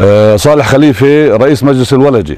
آه، صالح خليفة رئيس مجلس الولجة.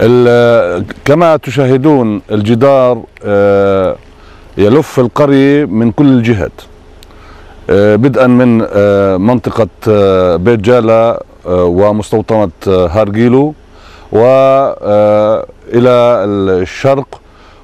ال- كما تشاهدون الجدار آه، يلف القرية من كل الجهات. آه، بدءا من منطقة آه، بيت جالا ومستوطنة آه، هارجيلو وإلى الشرق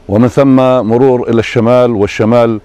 ومن ثم مرور إلى الشمال والشمال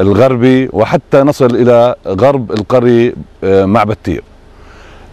الغربي وحتى نصل إلى غرب القرية آه، مع بتير.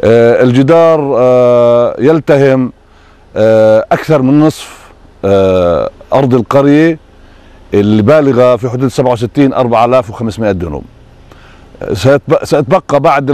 الجدار آه، يلتهم آه، أكثر من نصف آه، أرض القرية اللي بالغة في حدود 67 4500 دنم سيتب- سيتبقى بعد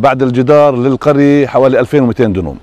بعد الجدار للقرية حوالي 2200 دنم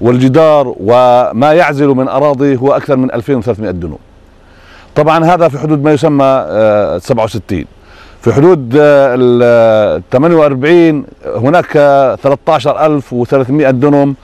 والجدار وما يعزل من أراضي هو أكثر من 2300 دنم طبعا هذا في حدود ما يسمى آه، 67 في حدود آه، ال 48 هناك آه، 13300 دنم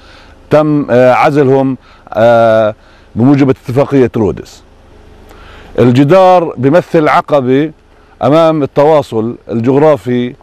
تم آه، عزلهم آه، بموجب اتفاقية رودس. الجدار بيمثل عقبة أمام التواصل الجغرافي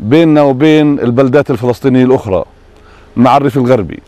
بيننا وبين البلدات الفلسطينية الأخرى مع الريف الغربي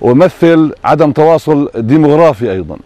ويمثل عدم تواصل ديموغرافي أيضا.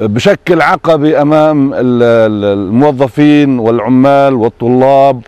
بشكل عقبة أمام ال- ال- الموظفين والعمال والطلاب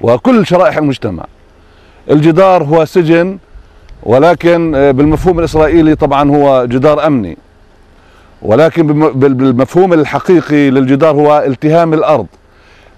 وكل شرائح المجتمع. الجدار هو سجن ولكن آه، بالمفهوم الإسرائيلي طبعا هو جدار أمني. ولكن بالمفهوم الحقيقي للجدار هو التهام الأرض.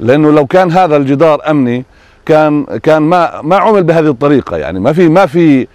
لأنه لو كان هذا الجدار أمني كان كان ما ما عمل بهذه الطريقة. يعني ما في ما في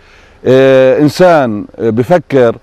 آه، إنسان آه، بفكر آه،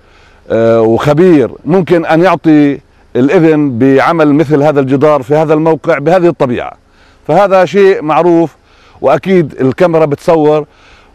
وخبير ممكن أن يعطي الإذن بعمل مثل هذا الجدار في هذا الموقع بهذه الطبيعة. فهذا شيء معروف وأكيد الكاميرا بتصور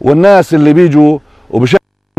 والناس اللي بيجوا وبشكل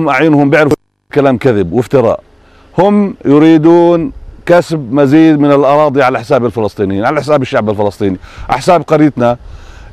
أعينهم بيعرفوا كلام كذب وافتراء. هم يريدون كسب مزيد من الأراضي على حساب الفلسطينيين على حساب الشعب الفلسطيني على حساب قريتنا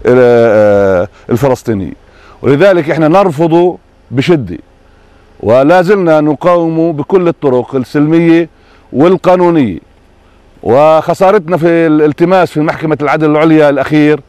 آه، الفلسطينيه ولذلك إحنا نرفضه بشدة ولا زلنا نقاوم بكل الطرق السلمية والقانونية. وخسارتنا في الالتماس في محكمة العدل العليا الأخير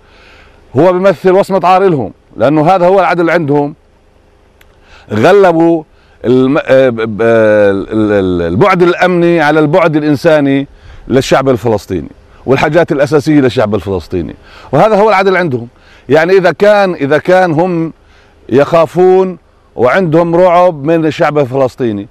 هو بيمثل وصمة عار لهم لأنه هذا هو العدل عندهم. غلبوا آه، آه، ال- ال- البعد الأمني على البعد الإنساني للشعب الفلسطيني والحاجات الأساسية للشعب الفلسطيني. وهذا هو العدل عندهم. يعني إذا كان إذا كان هم يخافون وعندهم رعب من الشعب الفلسطيني.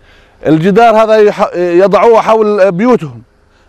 الجدار هذا يضعوه حول بيوتهم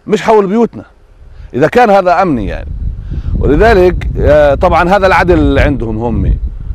مش حول بيوتنا إذا كان هذا أمني يعني. ولذلك آه، طبعا هذا العدل اللي عندهم هم.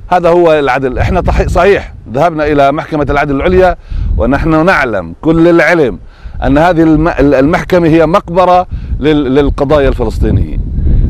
هذا هو العدل. إحنا صحيح ذهبنا إلى محكمة العدل العليا ونحن نعلم كل العلم أن هذه الم- المحكمة هي مقبرة لل- للقضايا الفلسطينية.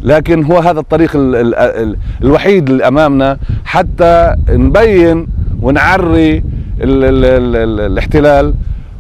لكن هو هذا الطريق ال ال ال الوحيد اللي أمامنا حتى نبين ونعري ال ال ال ال الاحتلال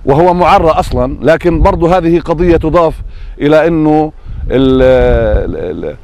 وهو معرى أصلا لكن برضه هذه قضية تضاف إلى إنه ال ال ال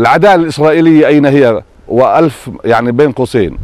العدالة الإسرائيلية أين هي؟ وألف يعني بين قوسين.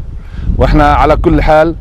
وإحنا على كل حال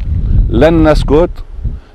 لن نسكت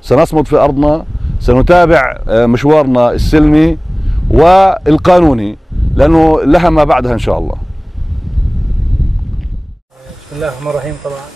سنصمد في أرضنا سنتابع آه، مشوارنا السلمي والقانوني لأنه لها ما بعدها إن شاء الله. بسم الله الرحمن الرحيم. طبعا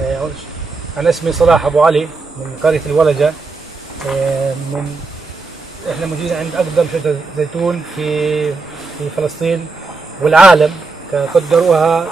آه، أنا اسمي صلاح أبو علي من قرية الولجة. آه، من إحنا موجودين عند أقدم شجره زيتون في في فلسطين والعالم. قدروها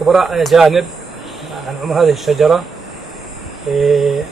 خبراء اجانب عن عمر هذه الشجرة. آه،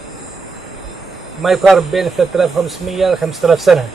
ما يقارب بين 3500 ل 5000 سنة.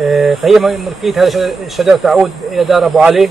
آه، فهي ملكيه هذه الشجرة تعود إلى دار أبو علي.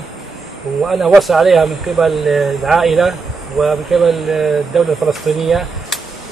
وأنا وصى عليها من قبل العائلة ومن قبل الدولة الفلسطينية.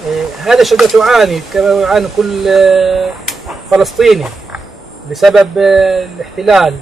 إيه، هذا الشجره تعاني كما يعاني كل آه، فلسطيني بسبب آه، الاحتلال.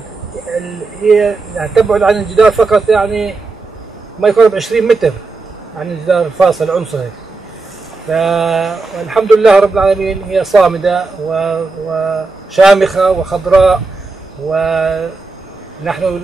ال- هي يعني تبعد عن الجدار فقط يعني ما يقارب 20 متر عن الجدار الفاصل العنصري. فالحمد لله رب العالمين هي صامدة و- وشامخة وخضراء ونحن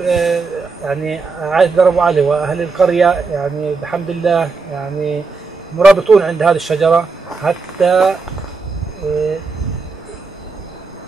آه، يعني عائلة درب علي وأهل القرية يعني بحمد الله يعني مرابطون عند هذه الشجرة حتى آه،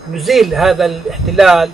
نزيل هذا الاحتلال